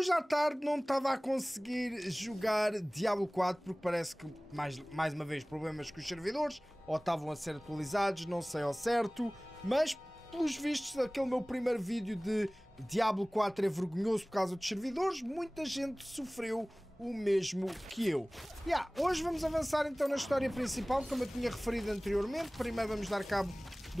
hoje à tarde não estava a conseguir jogar Diablo 4 porque parece que, mais, mais uma vez, problemas com os servidores ou estavam a ser atualizados, não sei ao certo, mas pelos vistos, aquele meu primeiro vídeo de Diablo 4 é vergonhoso por causa dos servidores, muita gente sofreu o mesmo que eu. Yeah, hoje vamos avançar então na história principal, como eu tinha referido anteriormente. Primeiro vamos dar cabo de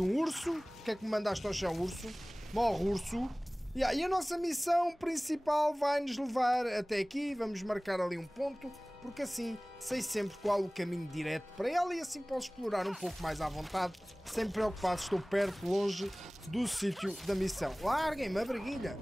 um urso. O que é que me mandaste ao chão, urso? Morre, urso. Yeah, e a nossa missão principal vai nos levar até aqui. Vamos marcar ali um ponto, porque assim sei sempre qual o caminho direto para ela e assim posso explorar um pouco mais à vontade, sem me preocupar se estou perto, longe do sítio da missão. Larguem-me a breguilha.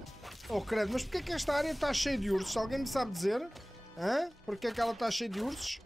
Oh, credo, mas porquê que esta área está cheia de ursos? Alguém me sabe dizer? Hã? Porquê é que ela está cheia de ursos?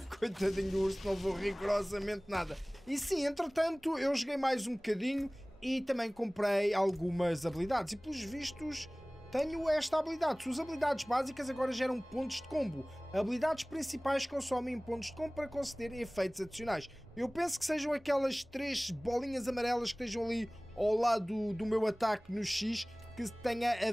Coitadinho do urso, não vou rigorosamente nada. E sim, entretanto, eu joguei mais um bocadinho e também comprei algumas habilidades. E pelos vistos, tenho esta habilidade. Suas habilidades básicas agora geram pontos de combo. Habilidades principais consomem pontos de combo para conceder efeitos adicionais. Eu penso que sejam aquelas três bolinhas amarelas que estejam ali ao lado do, do meu ataque no X que tenha a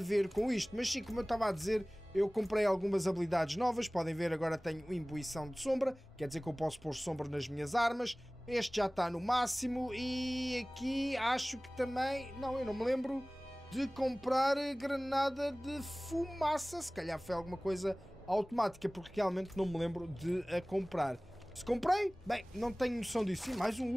ver com isto. Mas sim, como eu estava a dizer, eu comprei algumas habilidades novas. Podem ver, agora tenho imbuição de sombra. Quer dizer que eu posso pôr sombra nas minhas armas. Este já está no máximo. E aqui acho que também... Não, eu não me lembro de comprar granada de fumaça. Se calhar foi alguma coisa automática, porque realmente não me lembro de a comprar. Se comprei, bem, não tenho noção disso. Sim, mais um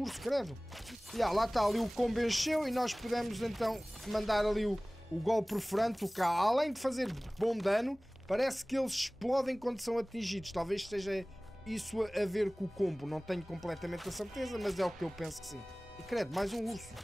urso, credo. Yeah, lá está ali o combo encheu e nós podemos então mandar ali o, o golpe perfurante, o K. Além de fazer bom dano, parece que eles explodem quando são atingidos. Talvez seja isso a ver com o combo. Não tenho completamente a certeza, mas é o que eu penso que sim. E credo, mais um urso.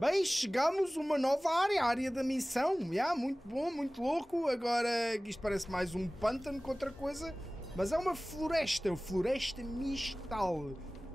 Bem, chegamos a uma nova área, a área da missão. Yeah, muito bom, muito louco. Agora, isto parece mais um pântano que outra coisa. Mas é uma floresta, floresta mistal.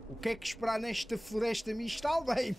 O que é que esperar nesta floresta mistal? Bem,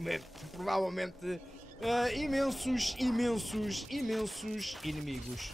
provavelmente uh, imensos, imensos, imensos inimigos.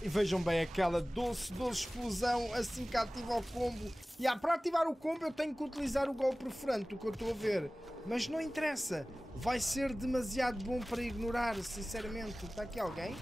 E vejam bem aquela doce, doce explosão assim que ativa o combo. E ah, para ativar o combo eu tenho que utilizar o golpe perfurante, o que eu estou a ver. Mas não interessa, vai ser demasiado bom para ignorar, sinceramente. Está aqui alguém?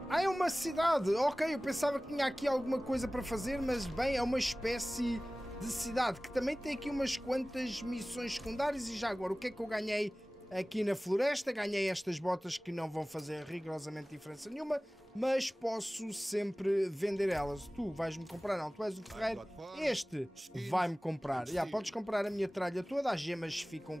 Cidade! Ok, eu pensava que tinha aqui alguma coisa para fazer, mas bem, é uma espécie de cidade que também tem aqui umas quantas missões secundárias. E já agora, o que é que eu ganhei aqui na floresta? Ganhei estas botas que não vão fazer rigorosamente diferença nenhuma, mas posso sempre vender elas. Tu vais-me comprar? Não, tu és o ferreiro. Este vai-me comprar. Já, podes comprar a minha tralha toda, as gemas ficam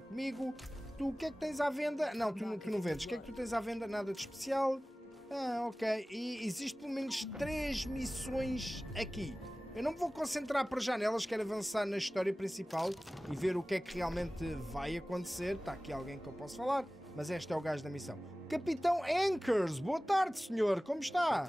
comigo. Tu, o que é que tens à venda? Não, tu, tu não vendes. O que é que tu tens à venda? Nada de especial. Ah, ok. E existe pelo menos três missões aqui. Eu não me vou concentrar para já nelas, quero avançar na história principal e ver o que é que realmente vai acontecer. Está aqui alguém que eu posso falar, mas este é o gajo da missão. Capitão Anchors, boa tarde, senhor. Como está?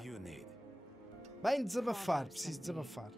Bem, desabafar. Preciso desabafar.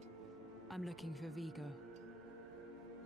I'm looking for Vigo.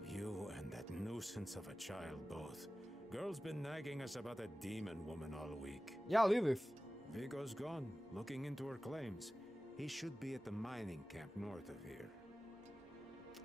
You and that nuisance of a child both. Girl's been nagging us about a demon woman all week. Yeah, Lilith. Vigo's gone, looking into her claims. He should be at the mining camp north of here.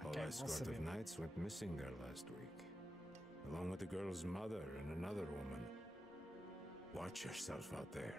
Whole Okay, escort of knights went missing there last week, along with the girl's mother and another woman. Watch yourself out there.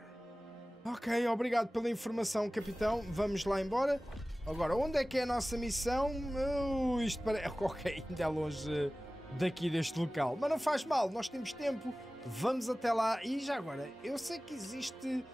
Ok, obrigado pela informação, capitão. Vamos lá embora. Agora, onde é que é a nossa missão? Uh, isto parece... Ok, ainda é longe daqui deste local. Mas não faz mal, nós temos tempo. Vamos até lá. E já agora, eu sei que existe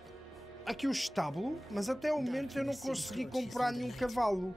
aqui o estábulo, mas até o momento eu não consegui comprar nenhum cavalo.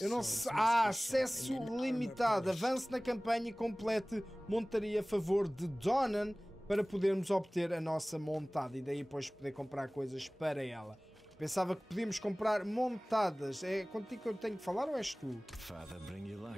Eu não sei. Ah, acesso limitado. Avance na campanha e complete montaria a favor de Donan para podermos obter a nossa montada e daí depois poder comprar coisas para ela. Pensava que podíamos comprar montadas. É contigo que eu tenho que falar ou és tu?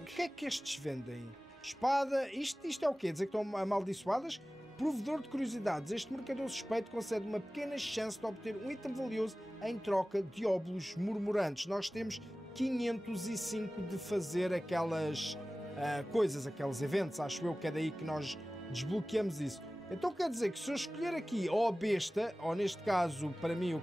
O que é que estes vendem? Espada. Isto, isto é o quê? Dizer que estão amaldiçoadas? Provedor de curiosidades. Este mercador suspeito concede uma pequena chance de obter um item valioso em troca de óbulos murmurantes. Nós temos 505 de fazer aquelas ah, coisas, aqueles eventos. Acho eu que é daí que nós desbloqueamos isso. Então quer dizer que se eu escolher aqui ou a besta, ou neste caso para mim eu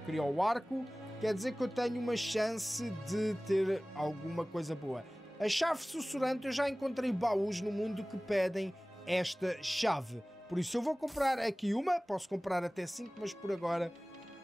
queria o arco, quer dizer que eu tenho uma chance de ter alguma coisa boa. A chave sussurrante eu já encontrei baús no mundo que pedem esta chave. Por isso eu vou comprar aqui uma, posso comprar até 5, mas por agora,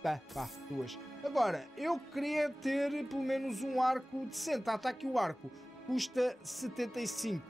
tá, pá, duas. Agora, eu queria ter pelo menos um arco decente. Ah, está aqui o arco, custa 75.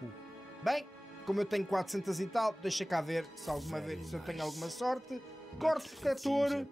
Bem, como eu tenho 400 e tal, deixa cá ver se alguma vez se eu tenho alguma sorte. Corte protetor,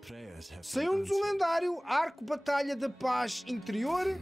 saiu-nos um lendário, arco batalha da paz interior,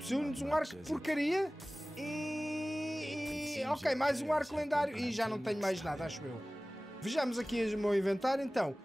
saiu-nos um arco de porcaria e, e... Ok, mais um arco lendário e já não tenho mais nada, acho eu. Vejamos aqui o meu inventário então.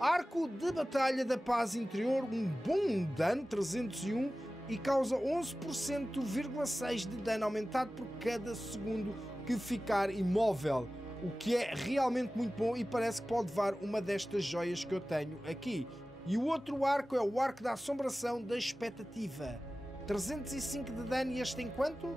Arco de Batalha da Paz Interior, um bom dano, 301, e causa 11,6% de dano aumentado por cada segundo que ficar imóvel. O que é realmente muito bom e parece que pode levar uma destas joias que eu tenho aqui. E o outro arco é o arco da assombração da expectativa. 305 de dano e este tem quanto?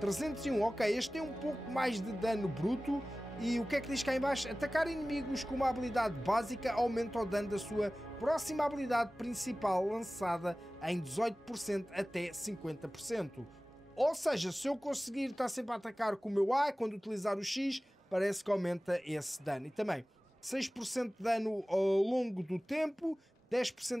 301, ok, este tem um pouco mais de dano bruto e o que é que diz cá em baixo? Atacar inimigos com uma habilidade básica aumenta o dano da sua próxima habilidade principal lançada em 18% até 50%. Ou seja, se eu conseguir estar sempre a atacar com o meu A quando utilizar o X, parece que aumenta esse dano. E também 6% de dano ao longo do tempo, 10%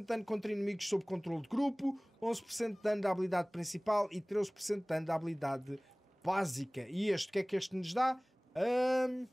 de dano contra inimigos sob controle de grupo, 11% de dano da habilidade principal e 13% de dano da habilidade básica. E este, o que é que este nos dá? Um,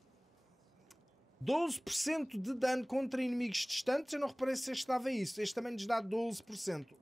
12% de dano contra inimigos distantes. Eu não reparei se este dava isso. Este também nos dá 12%.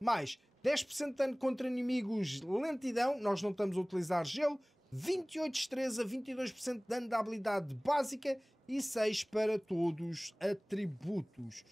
Mais 10% de dano contra inimigos lentidão. Nós não estamos a utilizar gelo. 28 destreza, 22% de dano da habilidade básica e 6 para todos atributos.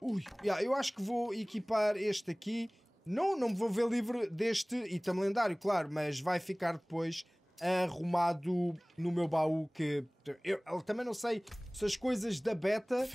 Ui, yeah, eu acho que vou equipar este aqui. Não, não me vou ver livre deste item lendário, claro, mas vai ficar depois arrumado no meu baú que eu, eu também não sei se as coisas da beta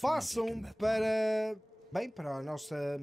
passam para bem para a nossa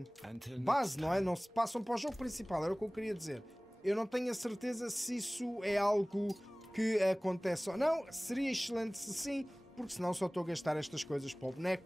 base, não é? Não se passam para o jogo principal, era o que eu queria dizer. Eu não tenho a certeza se isso é algo que acontece ou não. Seria excelente se sim, porque senão só estou a gastar estas coisas para o boneco.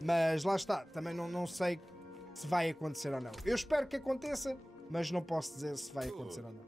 Mas lá está, também não, não sei se vai acontecer ou não. Eu espero que aconteça, mas não posso dizer se vai acontecer ou não.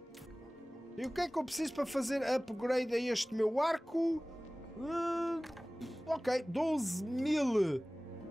E o que é que eu preciso para fazer upgrade a este meu arco? Uh, ok, 12 mil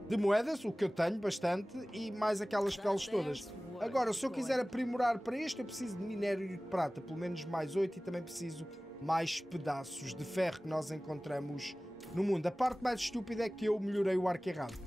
de moedas, o que eu tenho bastante, e mais aquelas peles todas. Agora, se eu quiser aprimorar para isto, eu preciso de minério de prata, pelo menos mais 8, e também preciso mais pedaços de ferro que nós encontramos no mundo. A parte mais estúpida é que eu melhorei o arco errado.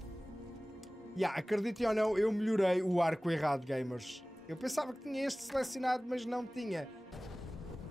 Yeah, acreditem ou não, eu melhorei o arco errado, gamers. Eu pensava que tinha este selecionado, mas não tinha.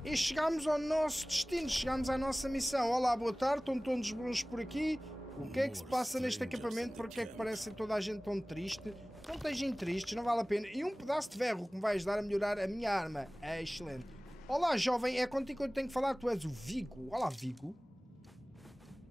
E chegamos ao nosso destino, chegamos à nossa missão. Olá, boa tarde, estão todos bons por aqui. O que é que se passa neste acampamento? Porque é que parece toda a gente tão triste? Não estejam tristes, não vale a pena. E um pedaço de ferro que me vai ajudar a melhorar a minha arma. É excelente. Olá, jovem, é contigo que eu tenho que falar. Tu és o Vigo. Olá, Vigo.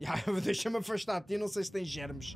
Yeah, Deixa-me afastar de ti, não sei se tem germes.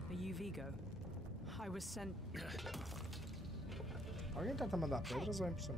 Alguém está a mandar pedras ou é impressão?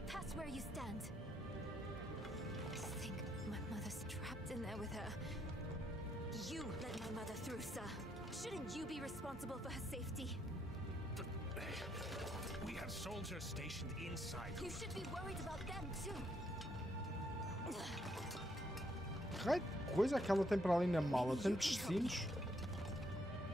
Right past where you stand. I think my mother's trapped in there with her. You let my mother through, sir. Shouldn't you be responsible for her safety? But We have soldiers stationed inside. You should be worried about them too. Que raio de coisa que ela tem para ali na mala? Tantos sinos?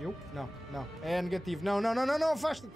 Eu? Não, não. É negativo. Não, não, não, não, não, afasta!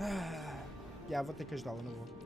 Ah, já, vou ter que ajudá-la, não vou.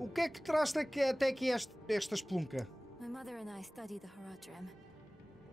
O que é que traz aqui, até aqui este, esta espelunca? My mother and I studied the Haradrim.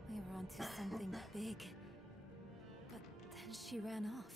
We were onto something big. But then she ran off.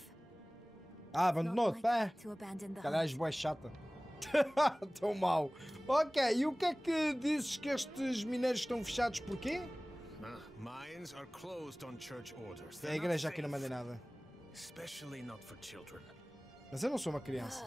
Ah, Not abandonou-te, like pá. to abandon the Calhar és boa chata. Tão mal. Ok, e o que é que dizes que estes mineiros estão fechados porquê? Ah, mines are closed on church orders. A igreja aqui não manda nada. Especially not for children. Mas eu não sou uma criança.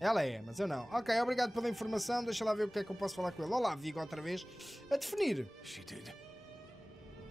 Ela é, mas eu não. Ok, obrigado pela informação. Deixa lá ver o que é que eu posso falar com ele. Olá, Vigo, outra vez. A definir. She did.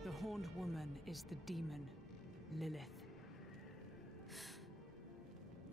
The horned woman is the demon, Lilith.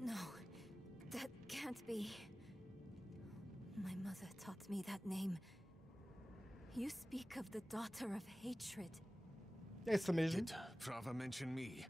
No, that can't be. My mother taught me that name. You speak of the daughter of hatred. É essa mesmo. Did Prava mention me?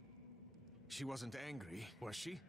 She wasn't angry, was she?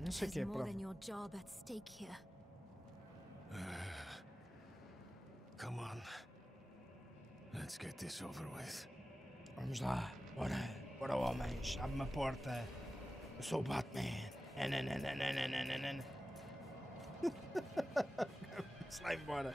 Não sei o There's que é more prova. than your job at stake here. Come on. Let's get this over with. Vamos lá. Bora. Bora, homens. Abre-me a porta. Eu sou o Batman. Nananana. Se lá embora.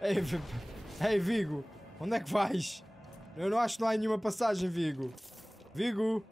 Ei, Ei, Vigo. Onde é que vais? Eu não acho que não há nenhuma passagem, Vigo. Vigo.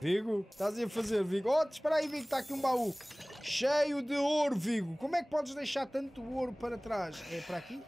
Vigo. Estás aí a fazer, Vigo. Oh, espera aí, Vigo. Está aqui um baú. Cheio de ouro, Vigo. Como é que podes deixar tanto ouro para trás? É para aqui?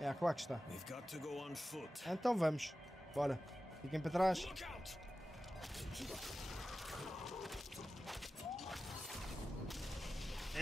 É, claro que está. Então vamos. Bora. Fiquem para trás.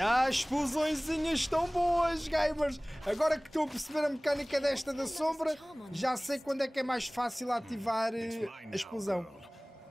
Ah, As explosõezinhas estão boas, gamers! Agora que estou a perceber a mecânica desta da sombra, já sei quando é que é mais fácil ativar eh, a explosão.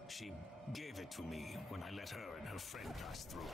She gave it to me when I let her and her friend pass through.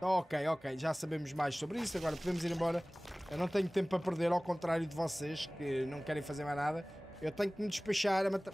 Ok, ok, já sabemos mais sobre isso, agora podemos ir embora. Eu não tenho tempo para perder, ao contrário de vocês, que não querem fazer mais nada. Eu tenho que me despachar a matar,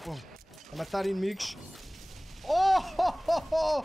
a matar inimigos. Oh, oh, oh, oh!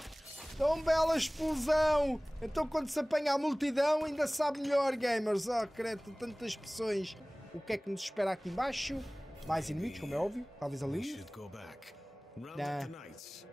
Tão bela explosão! Então quando se apanha a multidão ainda sabe melhor, gamers. Oh, credo, tantas pessoas. O que é que nos espera aqui embaixo? Mais inimigos, como é óbvio. Talvez ali.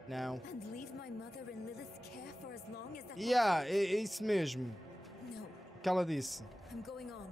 Não. And leave my mother in Lilith's care for as long as that. Yeah, é, é isso mesmo. No, que ela disse. I'm going on.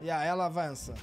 Yeah, ela avança.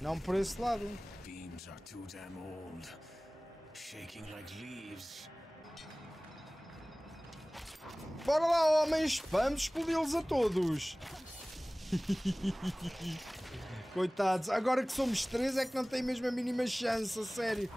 Não por esse lado. Beams are too damn old. Shaking like leaves. Bora lá, homens! Vamos explodi-los a todos! Coitados, agora que somos três é que não tem mesmo a mínima chance, a sério.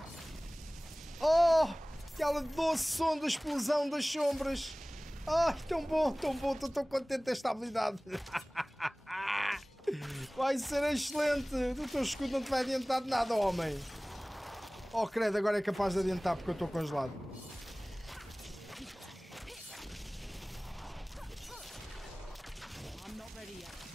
Oh! Aquela doce som da explosão das sombras! Ai, tão bom, tão bom, estou tão contente desta habilidade. Vai ser excelente! O teu escudo não te vai adiantar de nada, homem. Oh, credo, agora é capaz de adiantar porque eu estou congelado.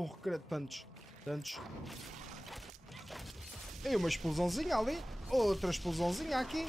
Oh, credo, tantos. Tantos. E uma explosãozinha ali. Outra explosãozinha aqui.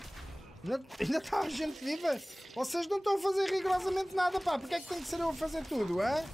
Ainda, está a gente viva. Vocês não estão a fazer rigorosamente nada, pá. Porque é que tem que ser eu a fazer tudo, é?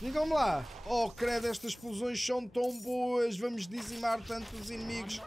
Digam-me lá. Oh, credo, estas explosões são tão boas. Vamos dizimar tantos inimigos.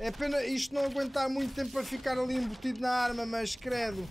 É pena isto não aguentar muito tempo para ficar ali embutido na arma, mas credo.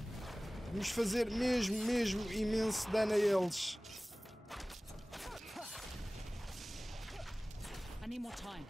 Vamos fazer mesmo, mesmo imenso dano a eles. I need more time.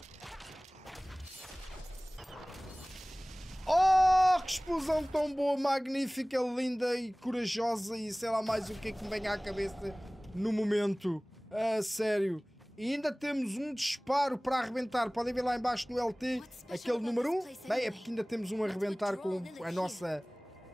Oh, que explosão tão boa, magnífica, linda e corajosa e sei lá mais o que é que me vem à cabeça no momento. A sério. E ainda temos um disparo para arrebentar. Podem ver lá embaixo no LT, aquele número 1. Um. Bem, é porque ainda temos um a arrebentar com a nossa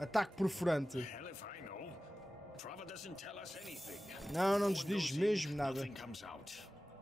ataque perfurante. Não, não No nos diz mesmo nada.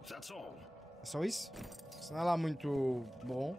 That's all. É só isso? Isso não é lá muito bom.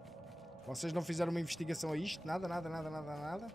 Vocês não fizeram uma investigação a isto? Nada, nada, nada, nada, nada.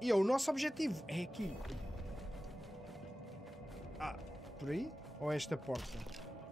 E ó, o nosso objetivo é aqui. Ah, por aí? Ou é esta porta?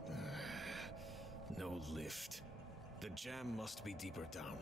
No lift. The jam must be deeper down.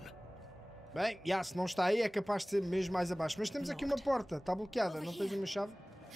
Bem, já, se não está aí é capaz de ser mesmo mais abaixo. Mas temos aqui uma porta, está bloqueada. Não tens uma chave?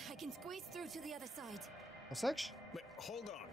I can squeeze through to the other side. Consegues? Hold on.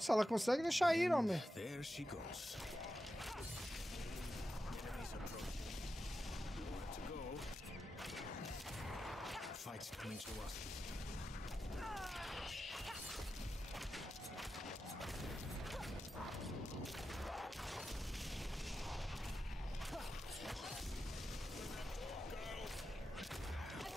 Se ela consegue, deixa ir, homem. There she goes. Enemies approaching. Nowhere to go. Fight's coming to us.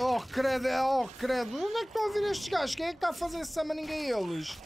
Oh, credo, oh, credo. Onde é que estão a vir estes gajos? Quem é que está a fazer summoning a eles?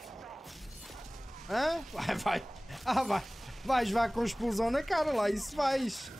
Hã? Vai, vai. Ah, vai. Vais vá com explosão na cara lá, isso vais.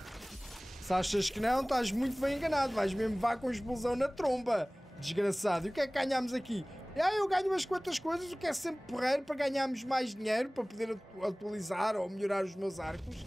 Se achas que não, estás muito bem enganado. Vais mesmo vá com explosão na tromba. Desgraçado. E o que é que ganhamos aqui? Ah, eu ganho umas quantas coisas, o que é sempre porreiro para ganharmos mais dinheiro, para poder atu- atualizar ou melhorar os meus arcos.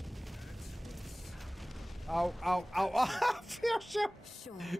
Au, au, au, au.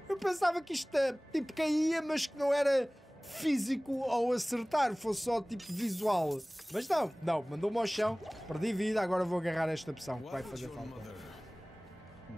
Eu pensava que isto eh, tipo caía, mas que não era físico ao acertar, fosse só tipo visual. Mas não, não, mandou-me ao chão, perdi vida, agora vou agarrar esta opção que vai fazer falta. mother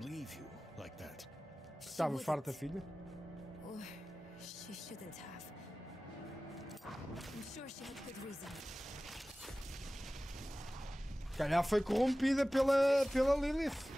leave you like that? Estava farta, filha? Se calhar foi corrompida pela, pela Lilith.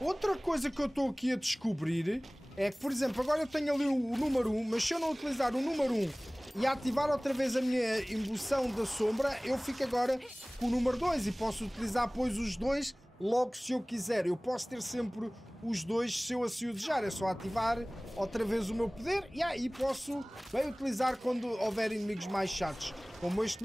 Outra coisa que eu estou aqui a descobrir é que, por exemplo, agora eu tenho ali o, número 1, mas se eu não utilizar o número 1 e ativar outra vez a minha embução da sombra, eu fico agora com o número 2 e posso utilizar depois os dois logo se eu quiser. Eu posso ter sempre os dois se eu assim o desejar. É só ativar outra vez o meu poder e aí posso bem utilizar quando houver inimigos mais chatos, como este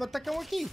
matacão aqui.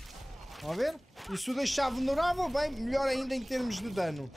Estão a ver? E se o deixar vulnerável, bem, melhor ainda em termos de dano.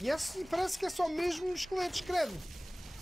E parece que é só mesmo um esqueleto, escreve.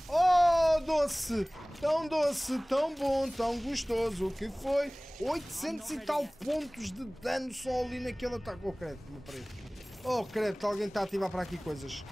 Oh, doce! Tão doce, tão bom, tão gostoso. O que foi? 800 e tal pontos de dano só ali naquele ataque. Oh, credo, meu preto. Oh, credo, alguém está a ativar para aqui coisas.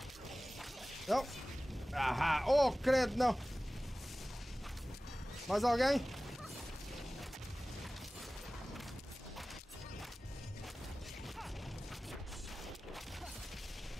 Não. Ahá. Oh, credo, não. Mais alguém?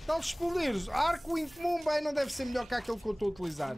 Tal explodir, arco incomum, bem, não deve ser melhor que aquele que eu estou a utilizar.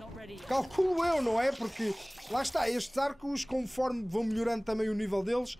Calculo eu, não é? Porque lá está, estes arcos, conforme vão melhorando também o nível deles,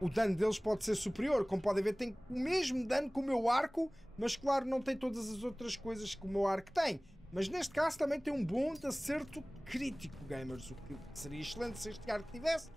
o dano deles pode ser superior. Como podem ver, tem o mesmo dano que o meu arco, mas claro, não tem todas as outras coisas que o meu arco tem. Mas neste caso também tem um bom acerto crítico, gamers, o que seria excelente se este arco tivesse,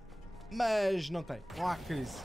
mas não tem, não há crise.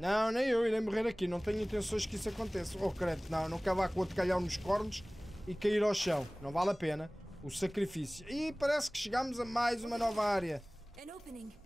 Não, nem eu irei morrer aqui. Não tenho intenções que isso aconteça. Oh, credo, não, não cavar com outro calhau nos cornos e cair ao chão. Não vale a pena o sacrifício. E parece que chegamos a mais uma nova área.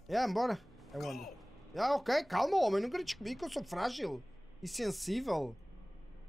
É, embora. É onde? Ah, ok, calma, homem. Não grites comigo que eu sou frágil e sensível.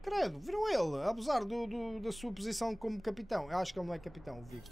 Credo, viram ele abusar do, do- da sua posição como capitão. Eu acho que ele não é capitão, o Vico.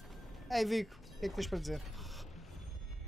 Ei, Vico, o que é que tens para dizer?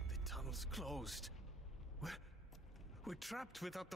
The tunnel's closed. We're, we're trapped without the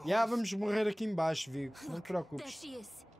Já vamos morrer aqui embaixo, Vico. Não te preocupes.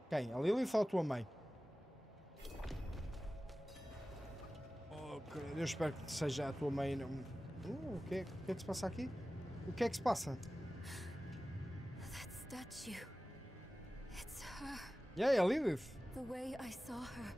Quem? A Lilith ou a tua mãe? Oh, credo, eu espero que seja a tua mãe. Não. Uh, o, que é, o que é que se passa aqui? O que é que se passa? Statue. It's her. E aí, a Lilith? The way I saw her.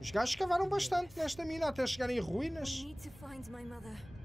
Os gajos cavaram bastante nesta mina até chegarem em ruínas.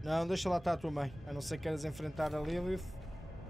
Não, deixa lá estar a tua mãe. A não ser que queiras enfrentar a Lilith.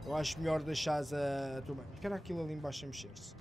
Eu acho melhor deixares a, a tua mãe. Porque era aquilo ali embaixo a mexer-se.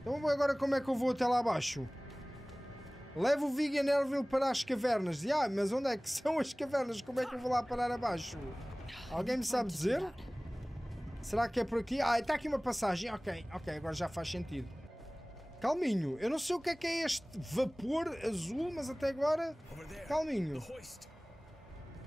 Então agora como é que eu vou até lá abaixo? Levo o Viga Nerville para as cavernas. E, ah, mas onde é que são as cavernas? Como é que eu vou lá parar abaixo? Alguém me sabe dizer? Será que é por aqui? Ah, está aqui uma passagem. Ok, ok, agora já faz sentido. Calminho, eu não sei o que é que é este vapor azul, mas até agora... Calminho.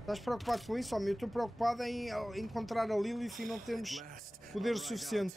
Estás preocupado com isso, homem? Eu estou preocupado em eh, encontrar a Lilith e não termos Last. poder suficiente.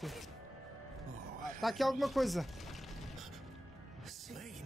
Está aqui alguma coisa. Slain.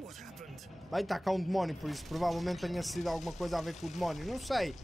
What happened? Bem, está cá um demónio, por isso provavelmente tenha sido alguma coisa a ver com o demónio. Não sei.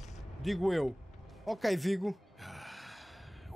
Digo eu. Ok, Vigo.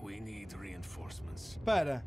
We need reinforcements. Para.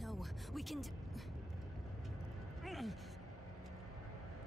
No, we can. Do-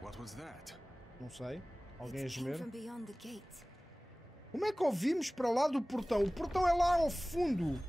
What was that? Não sei. Alguém a gemer. Como é que ouvimos para lá do portão? O portão é lá ao fundo.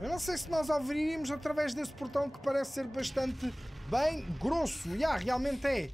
Eu não sei se nós ouviríamos através desse portão que parece ser bastante bem grosso. E ah, realmente é.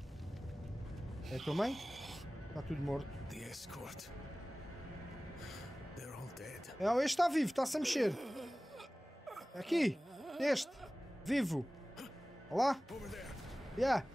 É tua mãe? Está tudo morto. The escort. They're all dead. Não, este está vivo, está-se a mexer. Aqui, este, vivo. Olá, yeah.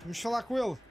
Vamos falar com ele.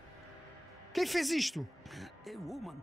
Quem fez isto? A woman.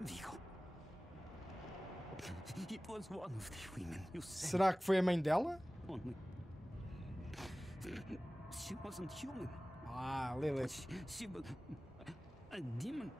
Vigo. It was one of the women you Será que foi a mãe dela? She wasn't human. Ah, Lilith. she, she was a demon.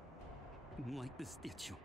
Like the statue.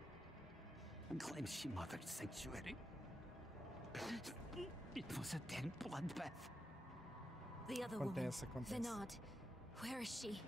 Claims she mothered sanctuary. It was a damn bloodbath. The other woman, Acontece, acontece. Vinod. Where is she?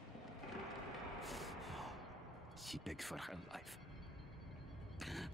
She begged for her life.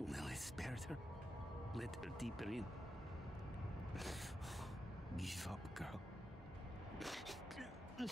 Lilith spared her, let her deeper in. Give up, girl.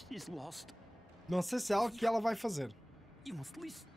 She's lost. Não sei se é algo que ela vai fazer. You must listen.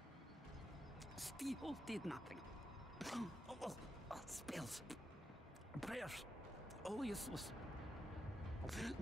Steel did nothing. Oh, oh, spells, prayers, all useless.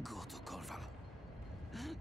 Go to Corval.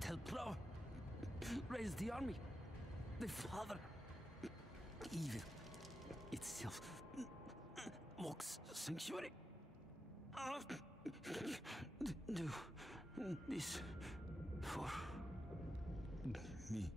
Tell Plow. Raise the army. The father. Evil itself. Locke's sanctuary. Do this for me.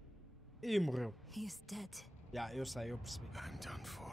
E morreu. He is dead. Já, eu sei, eu percebi. I'm done for.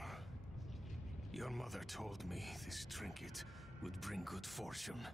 Your mother told me this trinket would bring good fortune.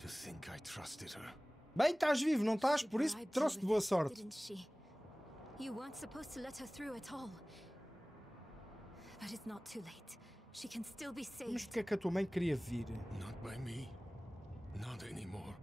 To think I trusted her. Bem, estás vivo, não estás? She Por isso bribed trouxe-te you boa with it, sorte. Didn't she? You weren't supposed to let her through at all. But it's not too late. She can still be Mas saved. porque é que a tua mãe queria vir? Not by me. Not anymore.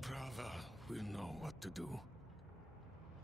Prava will know what to do.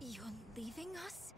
You're leaving us?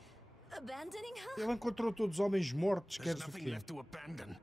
Abandoning her? Ele encontrou todos os homens mortos, There's queres o nothing quê? left to abandon.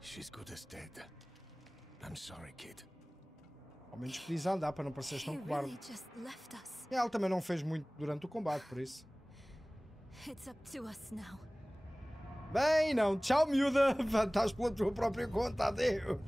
She's good as dead. I'm sorry, kid. Ao menos podias andar para não pareceres He tão cobarde. ela também não fez muito durante o combate, por isso. Bem, não. Tchau, miúda. Estás pela tua própria conta. Adeus.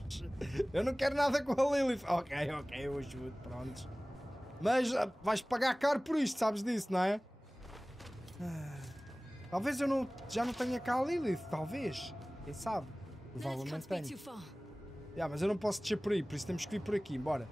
Eu não quero nada com a Lilith. Ok, ok, eu ajudo. Prontos. Mas ah, vais pagar caro por isto, sabes disso, não é? Ah, Talvez eu não, já não tenha cá a Lilith. Talvez. Quem sabe? Provavelmente tenho. Yeah, mas eu não posso descer por aí, por isso temos que vir por aqui. Bora.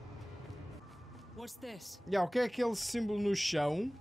What's this? Yeah, o que é aquele símbolo no chão?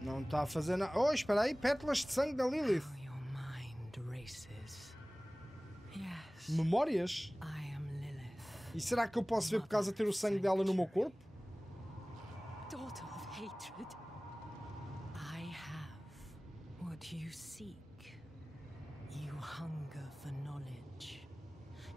Não está a fazer nada. Oh, espera aí, pétalas de sangue da Lilith. Memórias? I am Lilith, E será que eu posso ver por causa de ter o sangue dela no meu corpo? daughter of hatred. I have what you seek. You hunger for knowledge.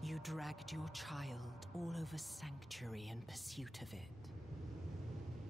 You dragged your child all over Sanctuary in pursuit of it.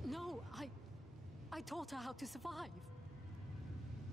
No, I. I taught her how to survive.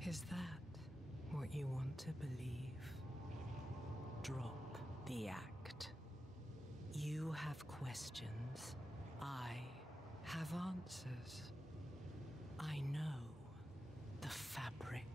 Is that what you want to believe? Drop the act. You have questions. I have answers. I know the fabric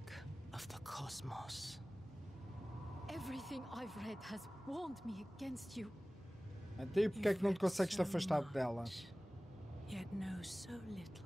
of the cosmos. Everything I've read has warned me against you. Até porque é que não te consegues so afastar dela? Yet know so little.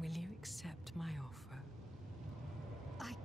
Will you accept my offer? I.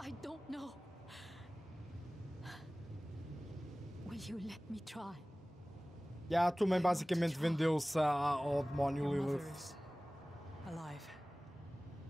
I don't know. Will you let me try? A tua mãe basicamente vendeu-se ao demónio Lilith. alive.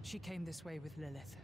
She came this way with Lilith.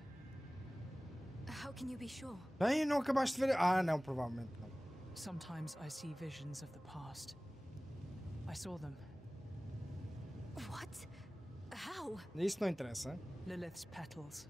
How can you be sure? Bem, não acabaste de ver. Ah, não, provavelmente não. Sometimes I see visions of the past. I saw them. What? How? Isso não interessa. Lilith's petals.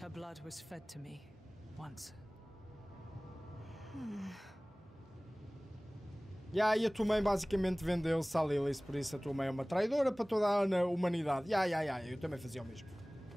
Her blood was fed to me once. Ya, e a tua mãe basicamente vendeu-se à Lilith, por isso a tua mãe é uma traidora para toda a humanidade. Ya, ya, ya, eu também fazia o mesmo.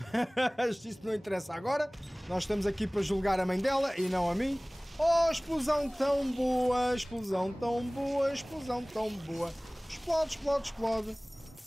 Mas Isso não interessa agora. Nós estamos aqui para julgar a mãe dela e não a mim. Oh, explosão tão boa, explosão tão boa, explosão tão boa. Explode, explode, explode.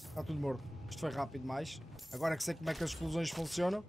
Está tudo morto. Isto foi rápido demais. Agora que sei como é que as explosões funcionam.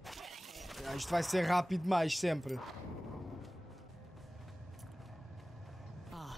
ah, Isto vai ser rápido demais, sempre. Ah,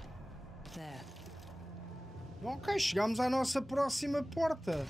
there. Ok, chegamos à nossa próxima porta.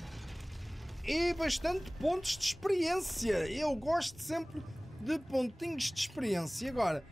E bastante pontos de experiência. Eu gosto sempre de pontinhos de experiência. Agora,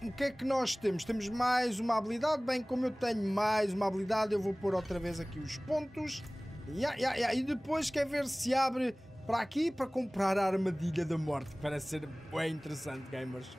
o que é que nós temos? Temos mais uma habilidade. Bem, como eu tenho mais uma habilidade, eu vou pôr outra vez aqui os pontos. Ya, ya, ya. E depois quer ver se abre para aqui para comprar a armadilha da morte. Parece ser bem interessante, gamers.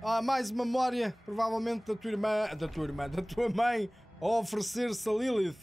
Ah, mais uma memória, provavelmente da tua irmã, da tua irmã, da tua mãe, a oferecer-se a Lilith.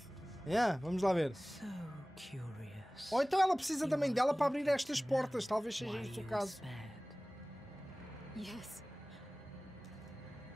Yeah, vamos lá ver. So curious. Ou então ela precisa também dela para abrir estas portas. Talvez seja este o caso. Yes,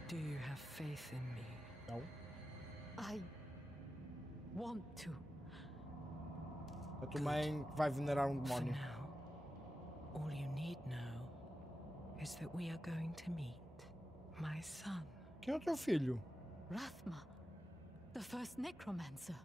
Do you have faith in me? Não. I want to. A tua mãe vai venerar um demónio. now, all you need know is that we are going to meet my son. Quem é o teu filho? Rathma, the first necromancer.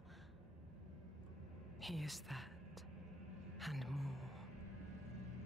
He is that, and more.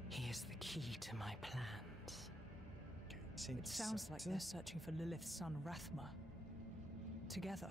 He is the key to my plans. It sounds like they're searching for Lilith's son, Rathma. Together.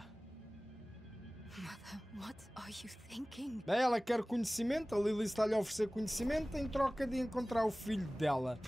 Mother, what are you thinking? Bem, ela quer conhecimento, a Lily está-lhe a oferecer conhecimento em troca de encontrar o filho dela.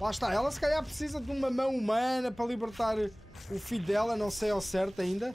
Lá está, ela se calhar precisa de uma mão humana para libertar o filho dela, não sei ao certo ainda.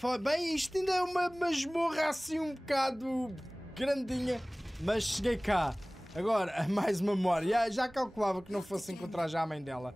Pá, bem, isto ainda é uma masmorra assim um bocado grandinha, mas cheguei cá. Agora, mais uma memória. Já, calculava que não fosse encontrar já a mãe dela.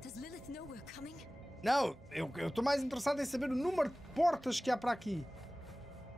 Não, eu estou mais interessado em saber o número de portas que há para aqui.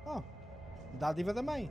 Oh, dádiva da mãe.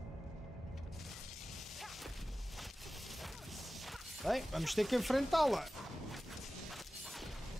Bem, vamos ter que enfrentá-la.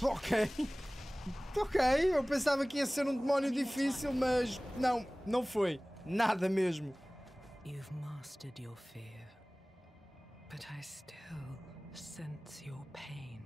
Ok. Ok, eu pensava que ia ser um demónio difícil, mas não, não foi. Nada mesmo. You've mastered your fear, but I still sense your pain.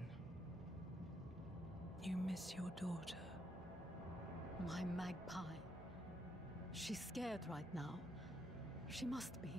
You miss your daughter. My magpie. She's scared right now. She must be.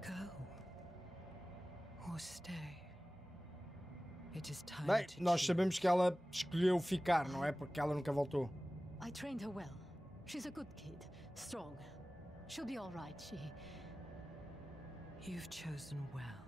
Go or stay. It is time Bem, to nós sabemos que ela escolheu ficar, não é? Porque ela nunca voltou. I trained her well. She's a good kid, strong. She'll be all right. She. You've chosen well,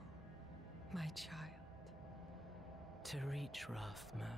my child. To reach Rathma,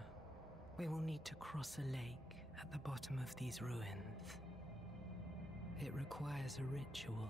we will need to cross a lake at the bottom of these ruins. It requires a ritual.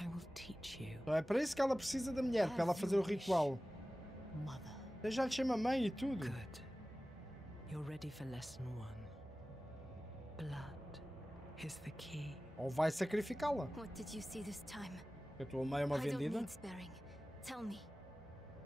I will teach you. É para isso que ela precisa da mulher, para ela fazer o wish. ritual. Mother. Eu já lhe chamo a mãe e tudo. Good. You're ready for lesson one. Blood is the key. Ou vai sacrificá-la. What did you see this time? A tua mãe é uma I don't vendida? need sparing. Tell me.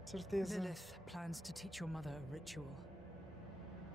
Certeza. Lilith plans to teach your mother a ritual.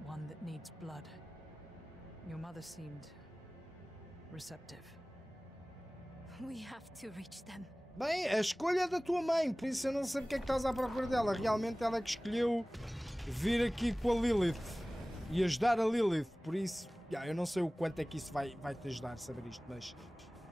One that needs blood. Your mother seemed receptive. We have to reach them. Bem, a escolha é da tua mãe, por isso eu não sei porque é que estás à procura dela. Realmente ela é que escolheu vir aqui com a Lilith e ajudar a Lilith. Por isso, já, eu não sei o quanto é que isso vai, vai te ajudar a saber isto, mas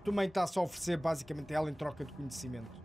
tua mãe está-se a oferecer basicamente ela em troca de conhecimento.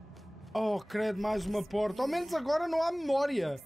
Oh, credo, mais uma porta. Ao menos agora não há memória.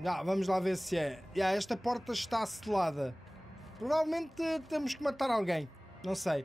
Já, vamos lá ver se é. Já, esta porta está selada. Provavelmente temos que matar alguém. Não sei.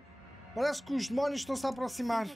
Parece que os demónios estão-se a aproximar.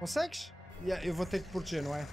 Consegues? Yeah, eu vou ter que proteger, não é?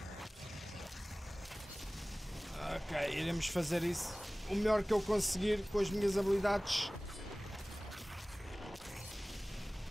Ok, iremos fazer isso o melhor que eu conseguir com as minhas habilidades.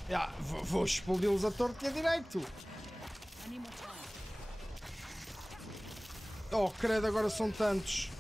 Yeah, vou, vou explodi-los a torto e a direito. Oh, credo, agora são tantos.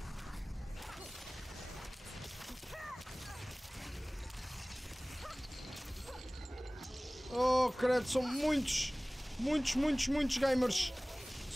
Oh, credo, são muitos. Muitos, muitos, muitos gamers.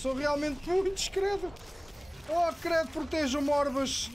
São realmente muitos, credo. Oh, credo, protejam morbas.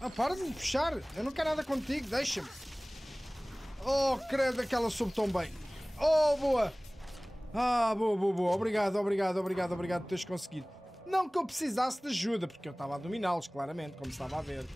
Ah, para de me puxar. Eu não quero nada contigo, deixa-me. Oh, credo, aquela soube tão bem. Oh, boa. Ah, boa, boa, boa. Obrigado, obrigado, obrigado, obrigado por teres conseguido. Não que eu precisasse de ajuda, porque eu estava a dominá-los, claramente, como estava a ver.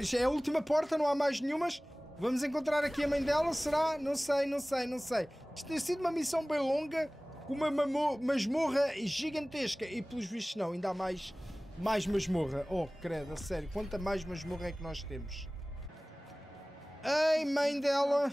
Já é a última porta, não há mais nenhumas. Vamos encontrar aqui a mãe dela, será? Não sei, não sei, não sei. Isto tem sido uma missão bem longa, com uma masmorra gigantesca. E pelos vistos não, ainda há mais, mais masmorra. Oh, credo, a sério, quanta mais masmorra é que nós temos? Ei, mãe dela!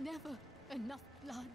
Never enough blood.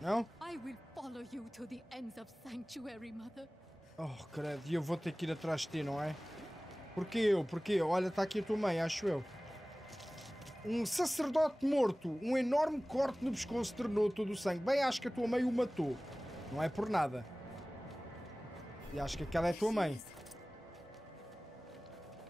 Não? I will follow you to the ends of Sanctuary, Mother. Oh, credo, e eu vou ter que ir atrás de ti, não é? Porquê eu? Porquê eu? Olha, está aqui a tua mãe, acho eu. Um sacerdote morto, um enorme corte no pescoço drenou todo o sangue. Bem, acho que a tua mãe o matou. Não é por nada. E acho que aquela é a tua mãe.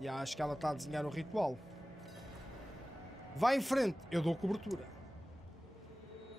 E acho que ela está a desenhar o ritual. Vai em frente, eu dou cobertura.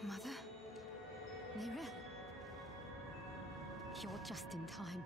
Mother? Neyrelle? You're just in time.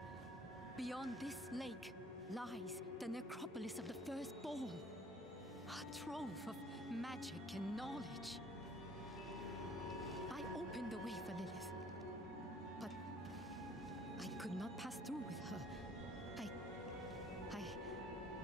Beyond this lake lies the necropolis of the firstborn. A trove of magic and knowledge. I opened the way for Lilith. But I could not pass through with her. I. I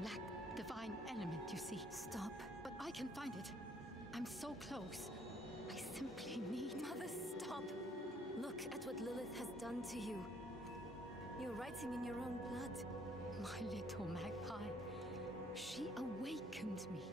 lack divine element, you see. Stop. But I can find it. I'm so close. I simply need. Mother, stop! Look at what Lilith has done to you. You're writing in your own blood. My little magpie. She awakened me.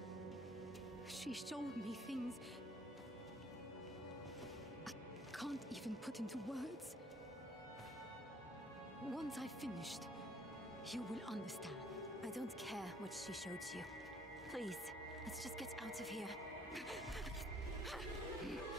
She showed me things I can't even put into words. Once I've finished, you will understand. I don't care what she showed you. Please, let's just get out of here.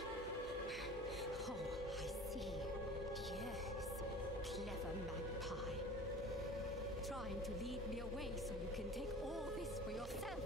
Trying to lead me away so you can take all this for yourself.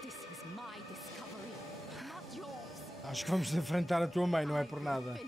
This is my discovery, not yours. Acho que vamos enfrentar a tua mãe, não é por nada.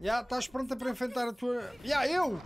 Já, estás pronta para enfrentar a tua. Já, eu!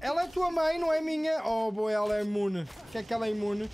Ela é tua mãe, não é minha. Oh, boa, ela é imune. O que é que ela é imune?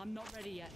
I'm not ready yet.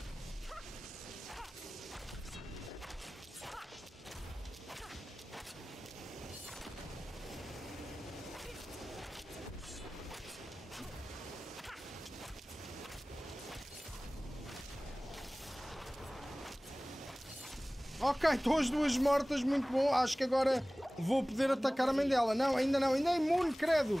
As duas mortas, muito bom. Acho que agora vou poder atacar a mãe dela. Não, ainda não, ainda é imune, credo.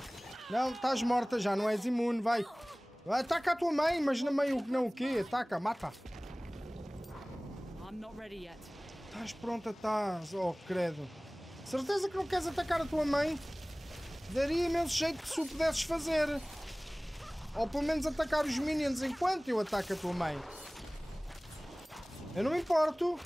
Não, estás morta já, não és imune, vai. Ataca a tua mãe, mas na mãe o- não o quê? Ataca, mata. Estás pronta, estás. Oh, credo. Certeza que não queres atacar a tua mãe? Daria imenso jeito que se o pudesses fazer. Ou pelo menos atacar os minions enquanto eu ataco a tua mãe. Eu não me importo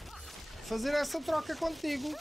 fazer essa troca contigo.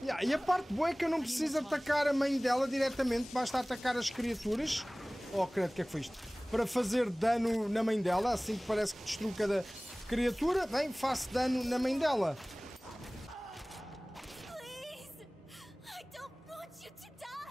Yeah, e a parte boa é que eu não preciso atacar a mãe dela diretamente, basta atacar as criaturas. Oh, credo, o que é que foi isto? Para fazer dano na mãe dela, assim que parece que destruo cada criatura, bem, faço dano na mãe dela.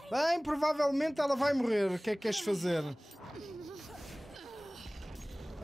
Bem, provavelmente ela vai morrer. O que é que queres fazer?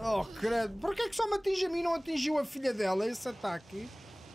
Oh, credo. Porquê é que só me atinge a mim e não atingiu a filha dela esse ataque?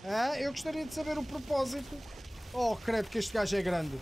Ah, eu gostaria de saber o propósito. Oh, credo que este gajo é grande.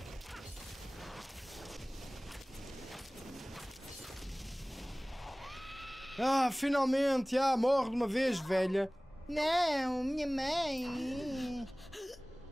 Ah, finalmente. Ah, morre de uma vez, velha. Não, minha mãe.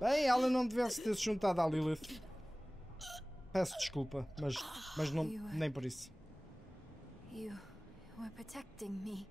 Bem, ela não devesse ter se juntado à Lilith. Peço desculpa, mas, mas não, nem por isso. You were protecting me.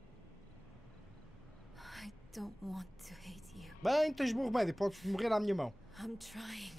I don't want to hate you. Bem, tens bom remédio, podes morrer à minha mão. I'm trying.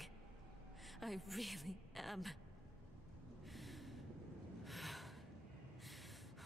I really am.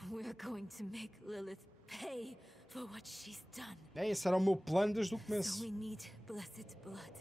We're going to make Lilith pay for what she's done. É, esse era o meu plano desde o So we need blessed blood.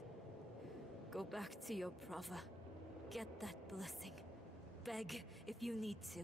Go back to your brother. Get that blessing. Beg if you need to.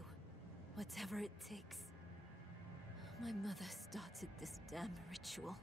Whatever it takes. My mother started this damn ritual.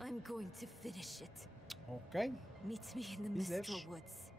I'm going to finish it. Ok. Meet me in the Mistral Woods.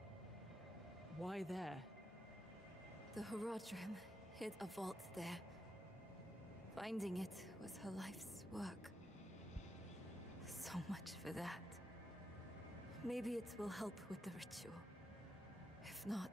Why there? The Horadrim hid a vault there. Finding it was her life's work. So much for that. Maybe it will help with the ritual. If not,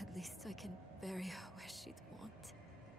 at least I can bury her where she'd want.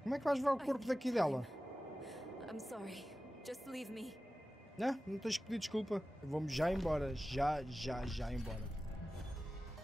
Como é que vais levar o corpo daqui dela? I'm sorry. Just leave me. Não, não tens que pedir desculpa. Vamos já embora. Já, já, já embora.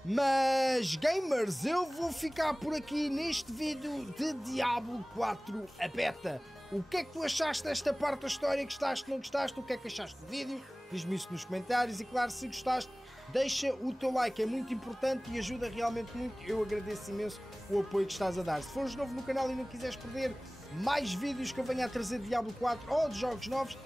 Mas, gamers, eu vou ficar por aqui neste vídeo de Diablo 4 a beta. O que é que tu achaste desta parte da história? Gostaste, não gostaste? O que é que achaste do vídeo? Diz-me isso nos comentários e claro, se gostaste, deixa o teu like, é muito importante e ajuda realmente muito. Eu agradeço imenso o apoio que estás a dar. Se fores novo no canal e não quiseres perder mais vídeos que eu venha a trazer de Diablo 4 ou de jogos novos,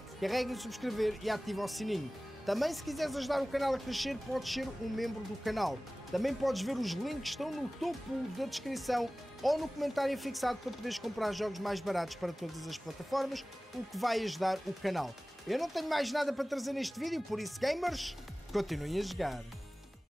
carrega em subscrever e ativa o sininho. Também se quiseres ajudar o canal a crescer, podes ser um membro do canal. Também podes ver os links que estão no topo da descrição ou no comentário fixado para poderes comprar jogos mais baratos para todas as plataformas, o que vai ajudar o canal. Eu não tenho mais nada para trazer neste vídeo, por isso gamers, continuem a jogar.